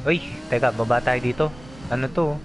Uy, teka, baba tayo dito. Ano to?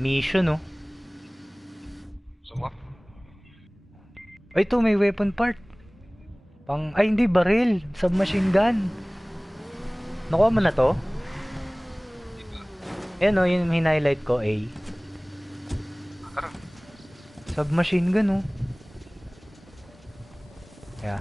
Mission, oh. Suma? Ay, to may weapon part. Pang, ay hindi, baril. Submachine gun. Nakuha mo na to? Ayan o, yung hinighlight ko, A. Submachine gun, oh. Yeah.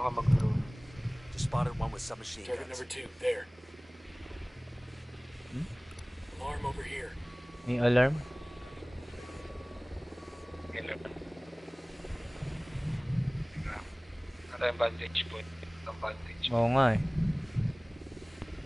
Hindi mo na ka mag-drone. Just spotted one with submachine Target guns. number two, there. Alarm over here. May alarm. Kailan? Ano yung vantage point? Ang vantage. Oo nga eh.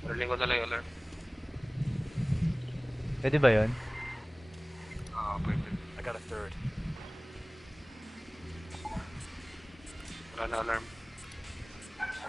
Paraling ko na lang yung alarm. Pwede ba yun? Ah, perfect. I got a third. Wala na alarm.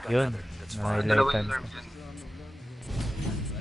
Yun. Dalawa yung alarm dyan.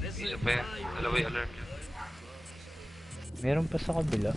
Isa pa yan. Dalawa yung alarm dyan. Meron pa sa kabila.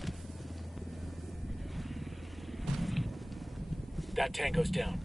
That tango's down.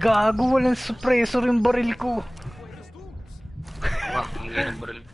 Gago, walang suppressor yung baril ko. Wah, ang baril.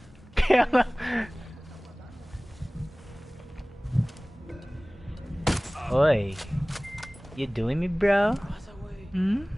Kaya nga. Oy. You doing me, bro? Hmm?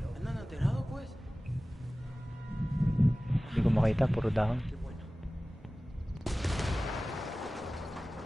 Hindi ko makita, puro dahon.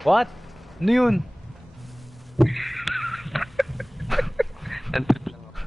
What? Ano yun? Ang trip lang ako.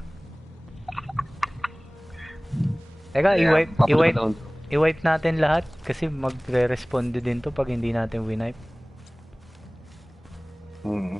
Teka, Kaya, i-wipe, papunta i-wipe, doon. I-wipe natin lahat kasi magre-respond din to pag hindi natin winipe. Hmm.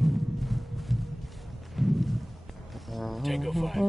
Tango five.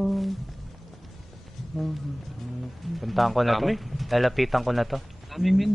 Puntahan ko na to. Dami. Lalapitan ko na to. Dami, min.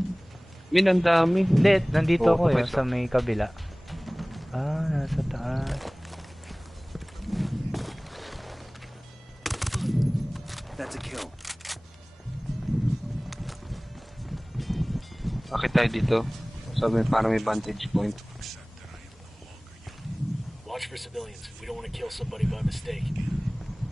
Min, ang dami. Hindi, nandito Oo, ako eh, tapos sa may kabila. Ah, nasa taas. That's a kill. Bakit tayo dito? Sabi, parang may vantage point. Watch for civilians. We don't want to kill somebody by mistake.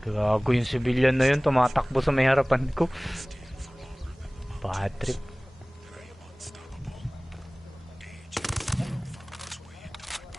Gago yung civilian na yun, tumatakbo sa may harapan ko. Bad trip.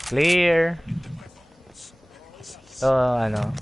Clear. So, ano?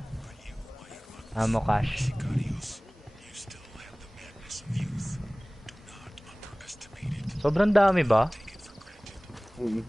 Ammo cash. Sobrang dami ba? Hmm.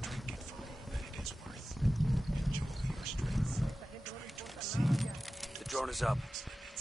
The drone is up.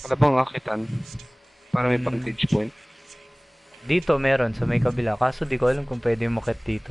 Wala bang akitan? Para may vantage point. Dito meron sa may kabila. Kaso di ko alam kung pwede umakit dito.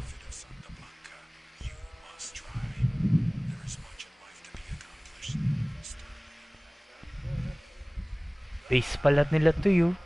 Base pala nila to yun.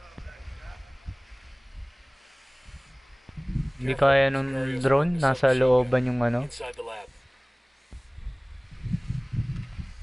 Hindi kaya nung drone. Nasa looban yung ano.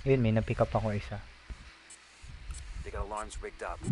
Yun, may napick up ako isa. They got alarms rigged up.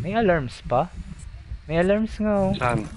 May alarms pa? May alarms nga oh. Saan?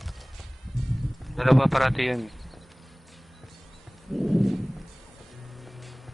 Dalawa parati yun.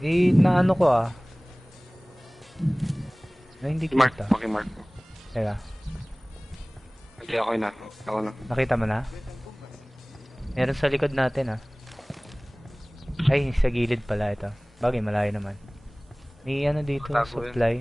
Eh, naano ko ah. Na hindi Mark, kita. pakimark. Teka, Hindi ako na. Ako na. nakita mo na? Meron sa likod natin ah. Ay, sa gilid pala ito. Bagay, malayo naman. May ano dito, Tago yun. supply.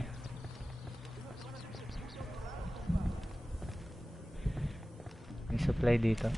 May supply dito.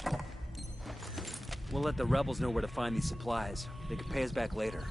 We'll let the rebels know where to find these supplies. They can pay us back later.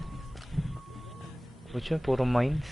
Pucho, puro mines.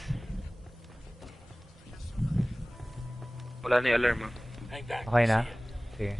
Wala na yung alarm ah. Okay na? Sige.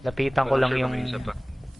Lapitan ko Wala lang sure yung kung may isa pa.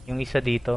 yung isa dito.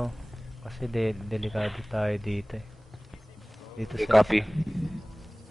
Kasi de delikado tayo dito eh. Dito Okay, sa copy.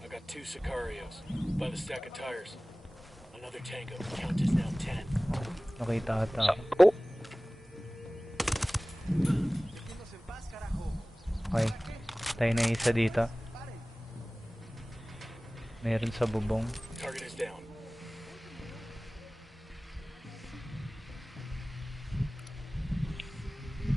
I got two Sicarios by the stack of tires. Another tango. Count is now ten. nakita ata ako. oh! Okay. Tayo na isa dito. Meron sa bubong. Target is down.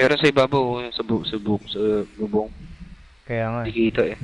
Meron sa ibabaw, oh, sa, bu sa, bu sa bubong. Kaya nga. Hindi eh. kita eh.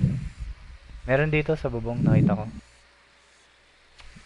Meron dito sa bubong, nakita ko.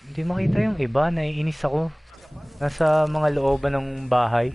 Hindi makita yung iba, naiinis ako. Nasa mga looban ng bahay.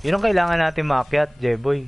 Yun ang kailangan natin maakyat, Jeboy.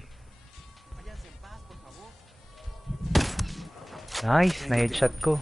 Nice, na-headshot ko.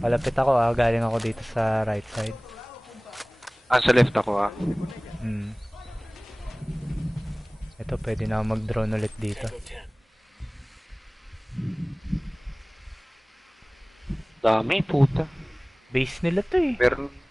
Palapit ako ah, galing ako dito sa right side. Ah, sa left ako ah. Hmm. Ito, pwede na ako mag-drone ulit dito. Tango 10. Dami, puta. Base nila to eh. Meron.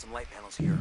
Got some light panels here.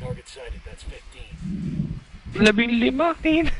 Target sighted. That's 15. Labing lima. Tin.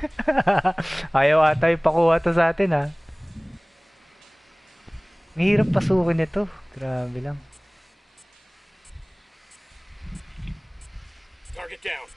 Ayaw ata ipakuha to sa atin ha. Ang hirap pasukin ito. Grabe lang. Target down.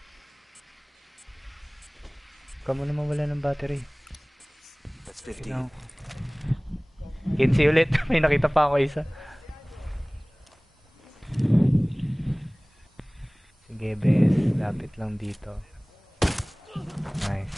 Kamo naman wala ng battery. That's 15. No. 15 ulit. May nakita pa ako isa. Sige, bes. Lapit lang dito. Nice.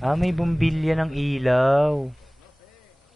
Ah, may bumbilya ng ilaw.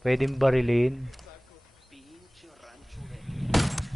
Pwedeng barilin.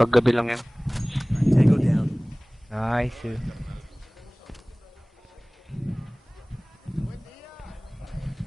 Paggabi lang yan. Nice. eh.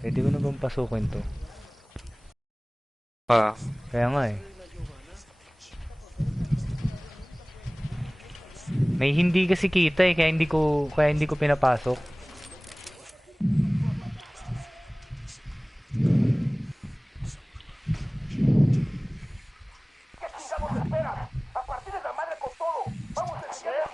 Pwede ko na bang pasukin to? Ah, Kaya nga eh. May hindi kasi kita eh, kaya hindi ko kaya hindi ko pinapasok.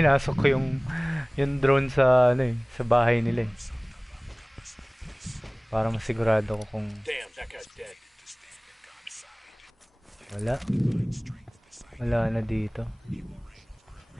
Pinasok ko yung yung drone sa ano eh, sa bahay nila eh. Para masigurado ko kung wala. Wala na dito.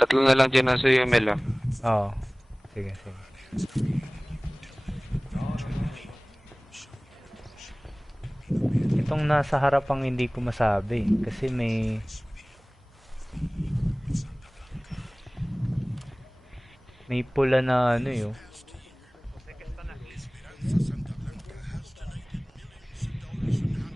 tatlo na lang dyan nasa UML ah. Oo. Sige, sige. Itong nasa harap ang hindi ko masabi kasi may may pula na ano yun.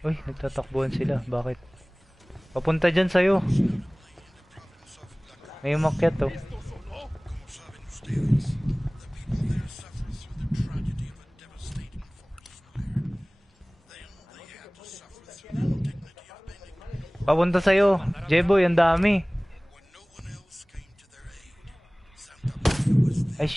Uy, nagtatakbuhan sila. Bakit? Papunta dyan sa'yo. May umakyat oh. Papunta sa'yo. Jeboy, ang dami.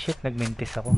Shit, nagmintis ako.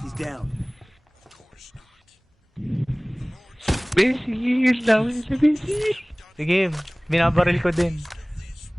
He's down. Basil! Dami sa basil! Sige, binabaril ko din.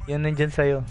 Yan nandyan sa'yo.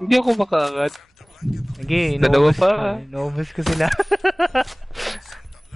Hindi ako makaangat. Sige, Dalawa pa. ko. Inuubos ko sila.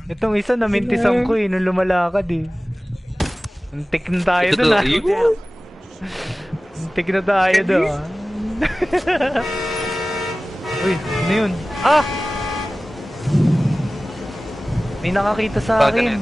Itong isa namintisan ko eh, nung lumalakad eh. Antik na tayo Ito to, ah. Antik na tayo dun ah. Uy, ano yun? Ah! May nakakita sa na akin.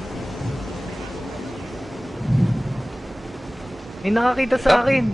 May nakakita sa Ah? akin.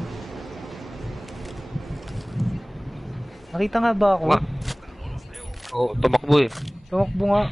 Nakita nga ba ako? Oo, oh, tumakbo eh. Tumakbo nga.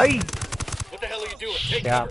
Ay! What the hell are you doing? Take yeah.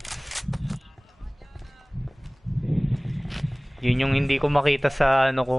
Yun yung hindi ko makita sa ano ko.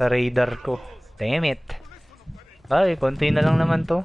Sa radar ko. Damn it. Ay, konti na lang naman to.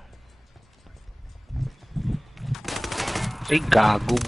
Ay, gago.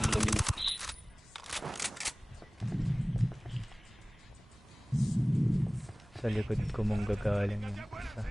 Sa likod ko mong gagaling yung isa.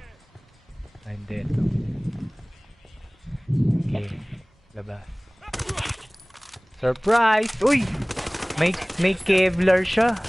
I'm dead. Okay. Labas. Surprise! Uy! May, may Kevlar siya.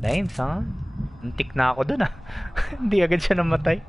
Damn, son. Antik na ako dun ah. Hindi agad siya namatay.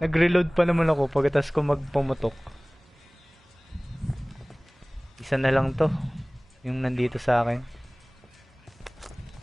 Nag-reload pa naman ako pagkatas ko magpumutok. Isa na lang to. Yung nandito sa akin.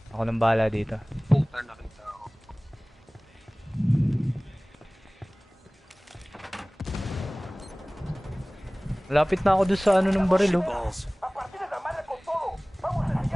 Ako nang bahala dito. Puta, nakita ako. Malapit na ako doon sa ano ng baril oh.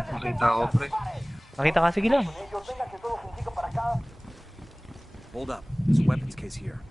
Nakita ako, pre. Nakita ka, sige lang. Hold up. There's a weapons case here.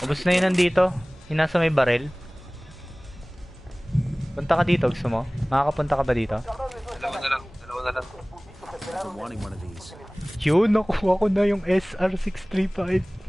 Ubus na yun nandito. Yung nasa may baril. Punta ka dito, gusto mo? Makakapunta ka ba dito? Dalawa na lang. Dalawa na lang. I'm wanting one of these. Yun, nakuha ko na yung SR635.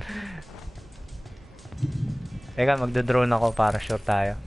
Teka, magdodrone ako para sure tayo.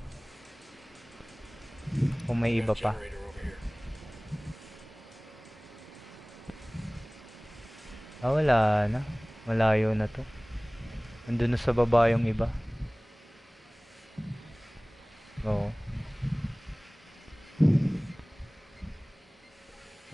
Kung may iba pa. Ah, wala na. Malayo na to. Nandun na sa baba yung iba. Oo.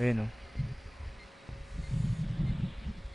Ayun oh.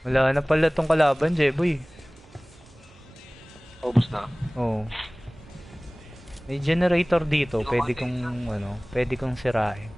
Wala na pala tong kalaban, Jeboy. Ubus na. Oo. May generator dito, pwede kong ano, pwede kong sirain.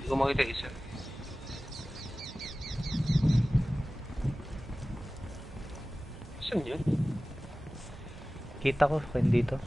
Hindi ko makita isa. Saan yun? Kita ko kung dito.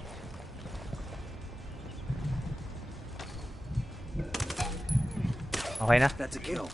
Okay na? That's a kill.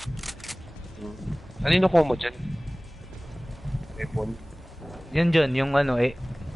Ano yung nakuha mo dyan? Weapon. Yun dyan, yung ano eh,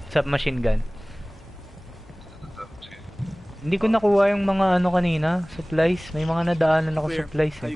submachine gun. Sige. Hindi ko nakuha yung mga ano kanina, supplies. May mga nadaanan ako Clear. supplies eh.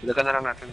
Ilagan na lang natin.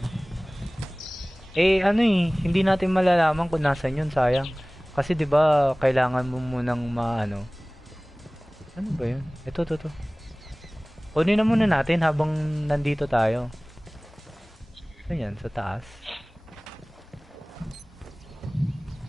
Eh ano eh, hindi natin malalaman kung nasan yun, sayang. Kasi 'di ba kailangan mo munang maano. Ano ba 'yun? Ito, ito, ito. Kunin na muna natin habang nandito tayo. Ano yan? Sa taas?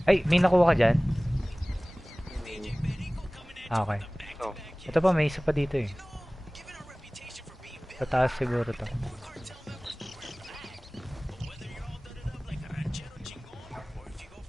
Ay, may nakuha ka dyan? Ah, okay. Oh. Ito pa, may isa pa dito eh. Sa taas siguro to.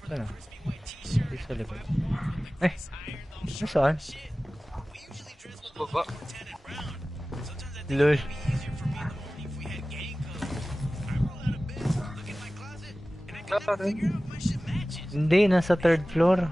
Ano? Dito sa likod. Eh! Nasaan? Baba. Lol. Rin. Hindi, nasa third floor.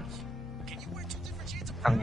Ang.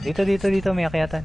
Dito, dito, dito, may akyatan.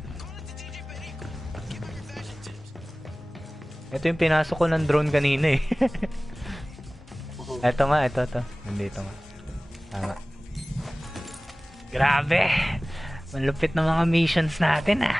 Ito yung pinasok ko ng drone kanina eh. ito nga, ito, ito. Nandito nga. Tama. Grabe! Malupit na mga missions natin ah.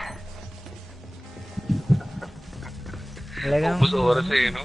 Talagang... Ubus oras eh, no?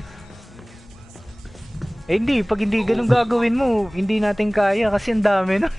Eh hindi, pag hindi ganun gagawin mo, hindi natin kaya kasi ang dami nun.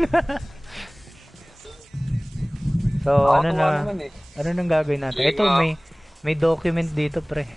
so, ano Nakakatuwa na, naman eh. ano nang gagawin natin? Ito, nga. may, may document dito, pre.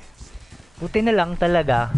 Buti na lang talaga,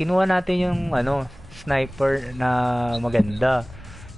kinuha natin yung, ano, sniper na maganda.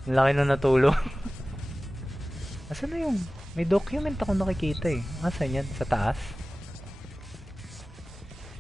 Ang laki na natulong. Asan na yung, may document ako nakikita eh. Asan yan? Sa taas?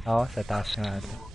Oo, sa taas nga ito.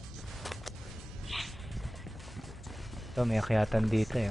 Ito, may akyatan dito eh.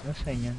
Ano sa yan?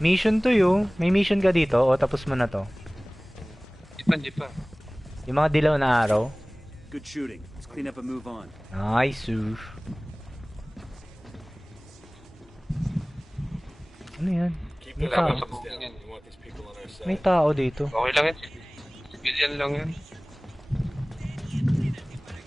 Mission to yun. May mission ka dito o tapos mo na to. Di pa, di pa. Yung mga dilaw na araw. Good shooting. Let's clean up and move on. Nice. oof. Ano yan? May tao. May tao dito. Okay lang yan. Civilian lang yan.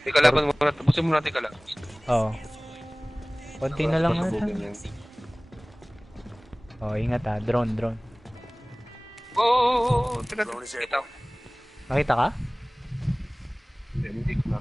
Teka, laban muna. Tapusin muna natin kalaban. Oo. Konti na lang yan. Oh, ingat ah. Drone, drone. Oo, oo, oo, oo. Teka, Drone is kita. Nakita ka? Hindi, hindi ko na.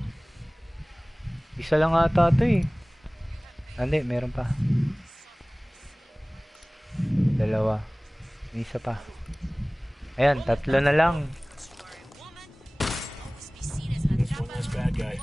Isa lang ata to eh. Hindi, meron pa. Dalawa. May isa pa. Ayan, tatlo na lang. There's one less bad guy.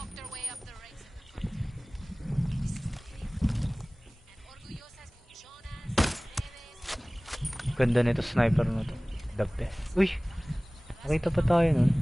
Ganda nito sniper na to. The best. Uy! Nakita pa tayo nun.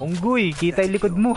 Unggoy, kita yung likod mo.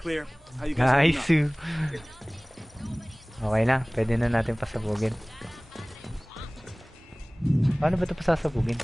Clear. How you guys nice. Okay na, pwede na natin pasabugin. Paano ba ito pasasabugin?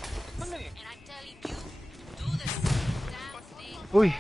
Uy!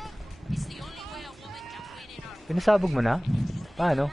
Pinasabog mo na? Paano?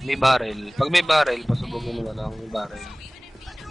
May barrel. Pag may barrel, pasubugin mo na lang yung barrel.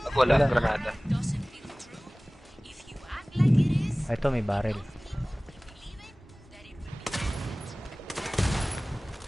Pag wala, Wala. granada. Ito may barrel.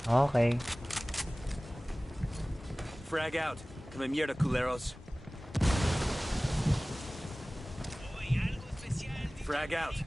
Okay. Frag out. Come mierda, culeros. Frag out.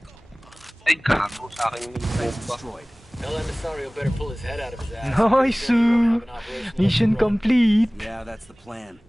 Ay, gago sa akin yung bomba. Destroyed. El Emisario better pull his head out of his ass. Nice! They don't have an operation Mission left to run. complete! Yeah, that's the plan.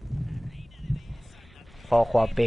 Kokwape.